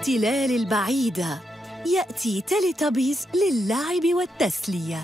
التلال البعيدة يأتي تيليتابيز للعب والتسلية.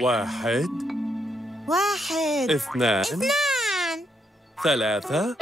واحد. واحد. اثنان. اثنان. ثلاثة.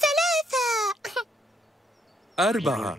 ثلاثة. أربعة.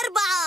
أربعة.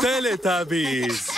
تيليتابيز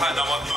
حان وقت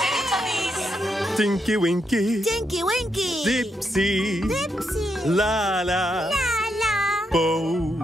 تيليتابيز تينكي وينكي تينكي وينكي ديبسي ديبسي لا لا لا بو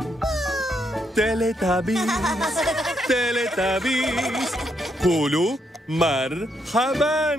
تيليتابيز تيليتابيز قولوا مرحبا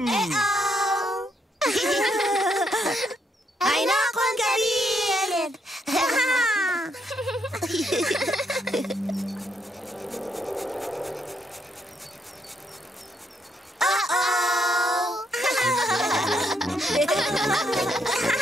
Uh-oh!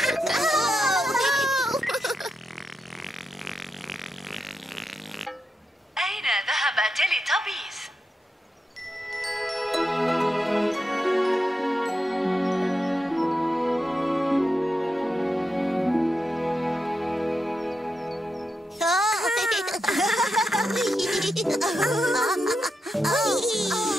ハハハハ!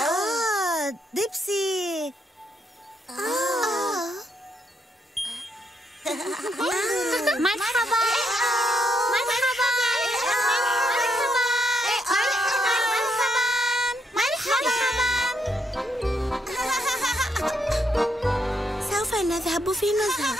آه دبسي آه مرحبا مرحبا سوف نذهب في نزهة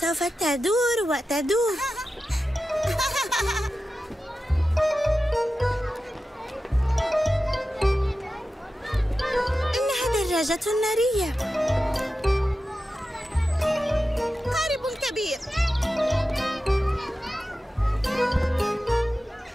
سوف تدور وتدور. دراجة نارية. قارب كبير.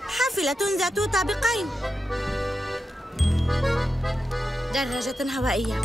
حافلة ذات طابقين. دراجة هوائية.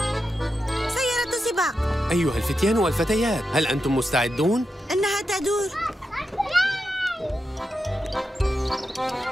سيارة سباق. أيها الفتيان والفتيات هل أنتم مستعدون؟ إنها تدور.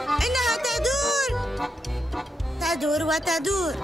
إنها تدور. تدور وتدور.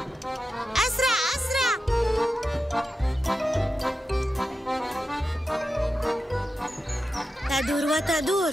تدور وتدور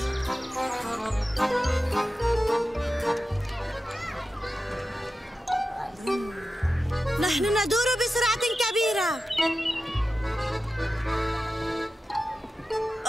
نحن ندور بسرعة كبيرة.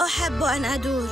أحب أن أدور.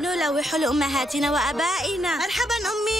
نلوح لأمهاتنا وأبائنا. مرحبا أمي.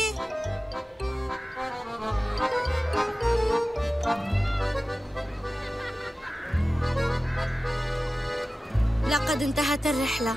لقد انتهت الرحلة.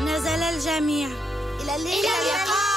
نزل الجميع. إلى اللقاء. إلى اللقاء.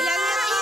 إلى اللقاء.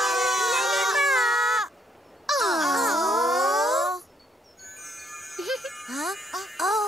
آه.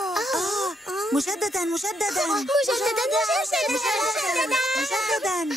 مجددا مجددا مجددا مجددا مجددا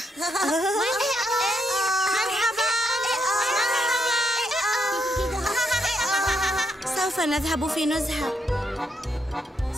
سوف نذهب في نزهة.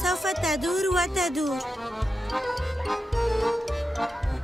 سوف تدور وتدور.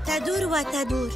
تدور وتدور.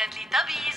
تيدليتابيز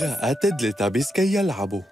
جاء تيدليتابيز كي يلعبوا.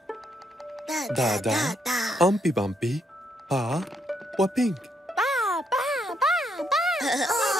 دادا أمبي بامبي. با. وبينك. واني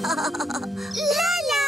لا لا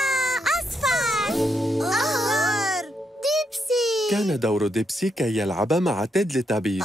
أصفر أخضر ديبسي. كان دور ديبسي كي يلعب مع تيدليتابيز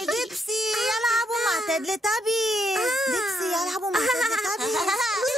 ديبسي يلعب مع تيدليتابيز ديبسي يلعب مع تيدليتابيز ديبسي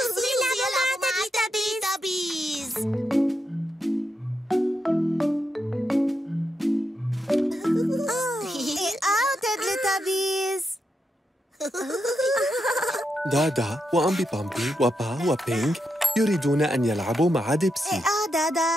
دادا وأمبي بامبي وبا وبينك يريدون أن يلعبوا مع ديبسي. آه دادا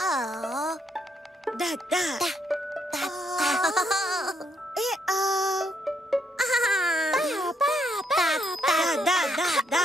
آه. دادا دا. دا دا. دا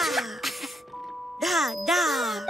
دا دا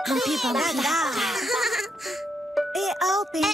بامبي بامبي دا إيه أو بي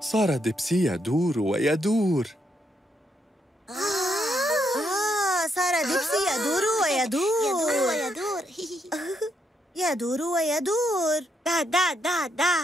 صار ديبسي يدور ويدور آه صار ديبسي يدور ويدور يدور ويدور يدور ويدور. دا دا دا دا.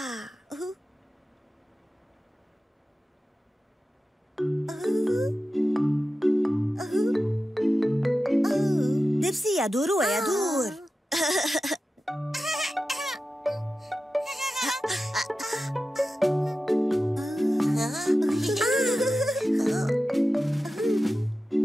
ديبسي يدور ويدور.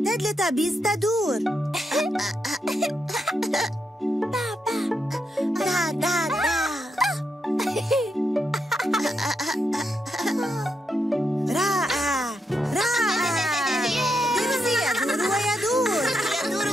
تيدليتابيز تدور. رائع رائع. ديبسي يدور ويدور يدور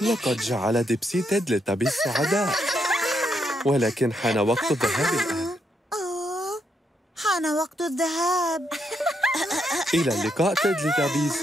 لقد جعل ديبسي تيدليتابيز سعداء ولكن حان وقت الذهاب. الآن حان وقت الذهاب. إلى اللقاء تيدليتابيز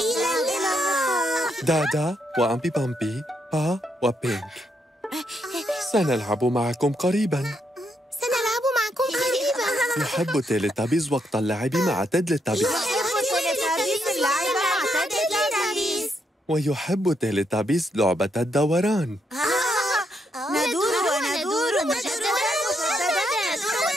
إلى اللقاء. دادا وأمبي بامبي با وبينك. سنلعب معكم قريبا. سنلعب معكم قريبا. يحب تيليتابيز وقت اللعب مع تيدليتابيز. يحب تيليتابيز اللعب مع تيليتابيز ويحب تيليتابيز لعبة الدوران.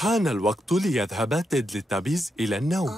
حان الوقت ليذهب تيدليتابيز إلى النوم.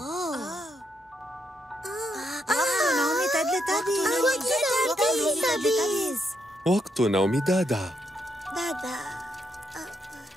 وقت نوم وقت دادا. دادا.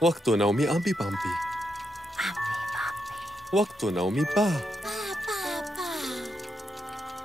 وقت نوم أمبي بامبي. وقت نوم با.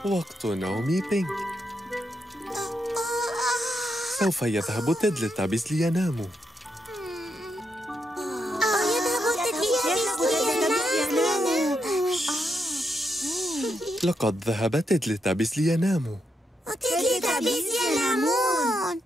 وقت نوم بينك. سوف يذهب تيدليتابيز ليناموا. يذهب لقد ذهب تيدليتابيز ليناموا تيليتابيز ينامون.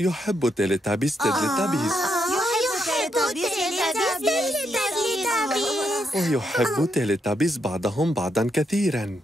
يحب تيليتابيز تيدليتابيز يحب تيليتابيز تيليتابيز ويحب تيليتابيز بعضهم بعضا كثيرا.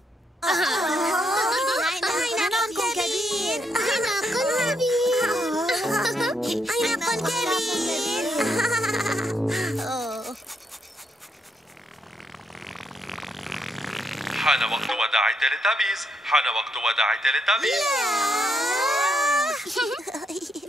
حان وقت وداع تيليتابيز حان وقت وداع تيليتابيز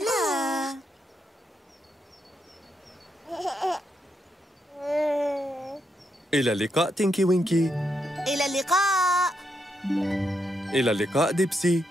لا إلى اللقاء تينكي وينكي. إلى اللقاء. إلى اللقاء ديبسي.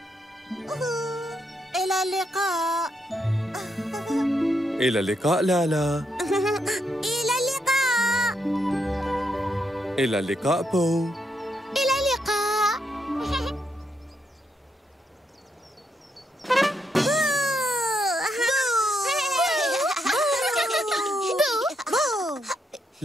إلى اللقاء. إلى اللقاء لالا. إلى اللقاء. إلى اللقاء بو.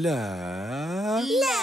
لا لا.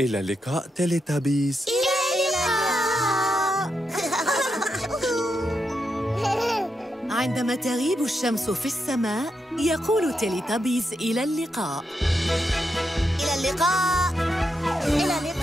إلى اللقاء تيليتابيز إلى اللقاء عندما تغيب الشمس في السماء يقول تيليتابيز إلى اللقاء. إلى اللقاء. إلى اللقاء.